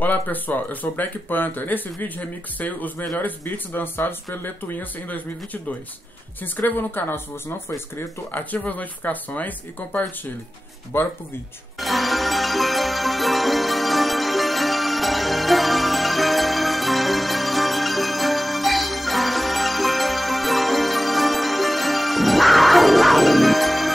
Olá pessoal, eu sou Black Panther. Nesse vídeo remixei os melhores beats dançados pelo Letuins em 2022. Se inscreva no canal se você não for inscrito, ative as notificações e compartilhe. Bora pro vídeo.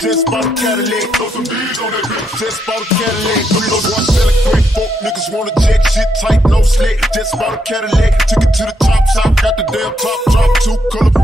Just bought a Cadillac. Throw some D's on that bitch. Just bought a Cadillac. Three of one selling quick. Fuck niggas wanna check shit tight, no slick. Just bought a Cadillac. Took it to the top top. Got the damn top drop. Two color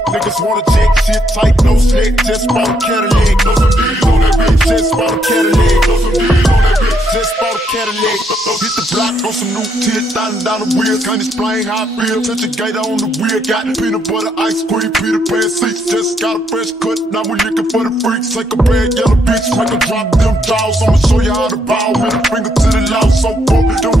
Niggas wanna check shit tight, no slick. Just bought a Cadillac. Throw some D's on that bitch. Just bought a Cadillac. Throw some D's on that bitch. Just bought a Cadillac. Hit the block on some new tits, down the wheels. Can't explain how I feel. Touch a gator on the wheel. Got peanut butter, ice cream, Peter Pan seats. Just got a fresh cut. Now we looking for the freaks. Take a bad yellow bitch, make her drop them jaws. I'ma show you how to bow. Middle finger to the loud. So fuck them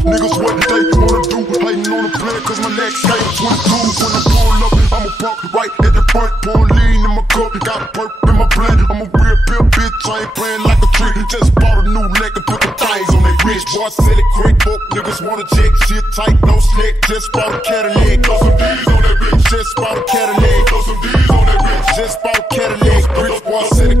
niggas what they wanna do. Hating on the player cause my next game 22. When I pull up, I'ma park right at the front. Pour lean in my cup. Got a perp in my blood. I'm a real pimp bitch. I ain't playing like a trick. Just bought a new leg and put the things on that rich. Boy, sell it quick. Fuck niggas wanna check shit tight, no slick. Just bought a Cadillac. Throw some D's on that bitch. Just bought a Cadillac. Throw some D's on that bitch. Just bought a Cadillac. Rich boy, sell it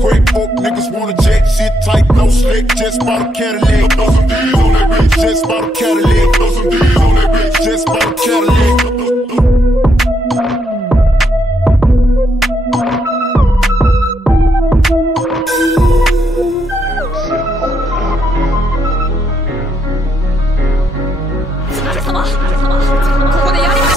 quick. Fuck niggas wanna check shit tight, no slick. Just bought a Cadillac. Throw some D's on that bitch. Just bought a Cadillac. Throw some D's on that bitch. Just bought a Cadillac.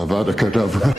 Avada Kedavra.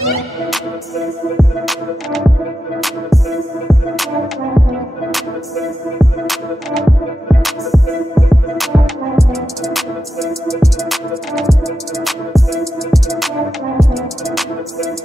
Feeling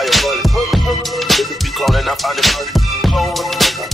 Running. If it be cloning, I find it.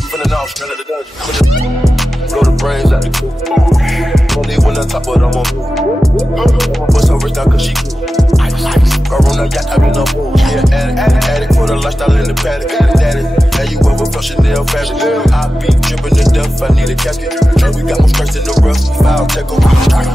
Feeling off, straight out the dungeon. Blow the brains out the coop. Only when on top, but I'm on move. Bust her wrist down cause she cool. Girl on the yacht, I been up an addict, addict, addict. Put her lifestyle in the paddock. Daddy, have you ever felt Chanel fabric? I be dripping to death, I need a casket. We got more strikes in the rough, foul tackle.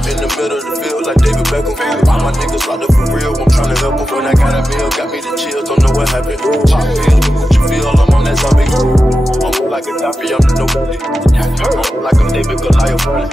In the middle of the field, like David Beckham. All my niggas locked up for real, I'm tryna help them. When I got a meal, got me the chills, don't know what happened. Pop pills, what you feel, I'm on that zombie. I'm like a copy, I'm the nobody. I'm like a David Goliath running.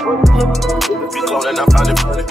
If you cloning, I find it funny.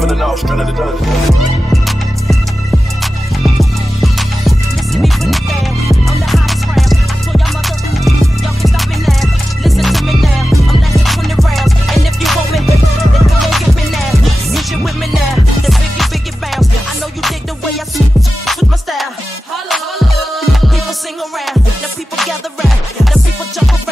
Feeling off, straight out the dungeon.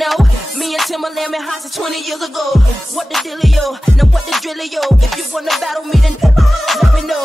Know, me and Timbaland been hot since 20 years ago. What the dealio? Now what the drillio? If you wanna battle me, then let me know.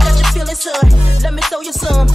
Got you feeling, son? Let me throw you some.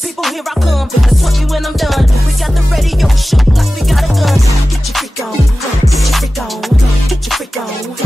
People, here I come. That's me when I'm done. We got the radio shoot like we got a gun. Get your freak on. Get your freak on. Get your freak on.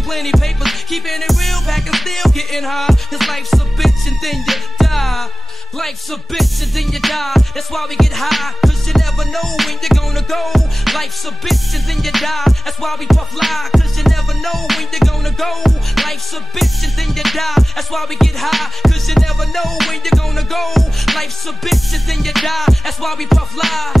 Then you die. Life's a bitch and then you die. That's why we get high. Cause you never know when you're gonna go. Life's a bitch and then you die. That's why we puff lie. Cause you never know when you're gonna go. Life's a bitch and then you die. That's why we get high. Cause you never know when you're gonna go. Life's a bitch and then you die. That's why we puff lie.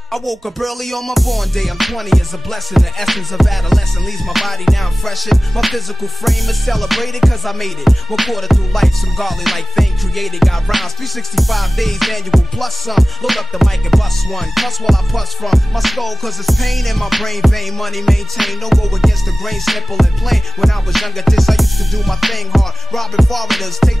I woke up early on my born day. I'm 20 is a blessing. The essence of adolescence leaves my body now freshened. My physical frame is celebrated cause I made it. One quarter through life, some godly like thing created. Got rhymes 365 days annual plus some. Look up the mic and bust one. Plus while I bust from my skull cause it's pain in my brain vein. Money maintained. Don't go against the grain, simple and plain. When I was younger, this I used to do my thing hard. Robbing foreigners, take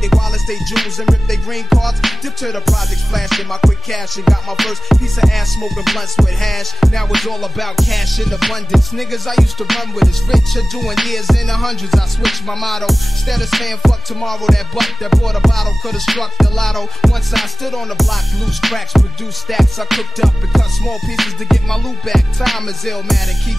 their wallets, they jewels, and rip their green cards. Dip to the projects, flashing my quick cash and got my first piece of ass smoking blunts with hash. Now it's all about cash in abundance. Niggas I used to run with is richer, doing years in the hundreds. I switched my motto. Instead of saying fuck tomorrow, that buck that bought a bottle could have struck the lotto. Once I stood on the block, loose cracks, produced stacks. I cooked up and cut small pieces to get my loot back. Time is illmatic, keep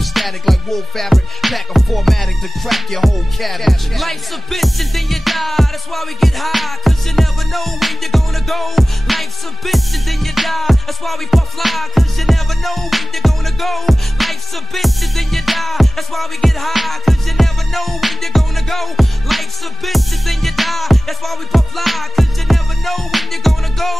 static like wool fabric. Pack a formatic to crack your whole cabbage. Life's a bitch and then you die. That's why we get high. Cause you never know when you're gonna go. Life's a bitch and then you die. That's why we puff fly. Cause you never know when you're gonna go. Life's a bitch and then you die. That's why we get high. Cause you never know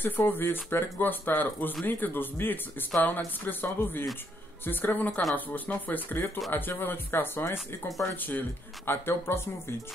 esse foi o vídeo, espero que gostaram. Os links dos beats estarão na descrição do vídeo. Se inscreva no canal se você não for inscrito, ative as notificações e compartilhe. Até o próximo vídeo.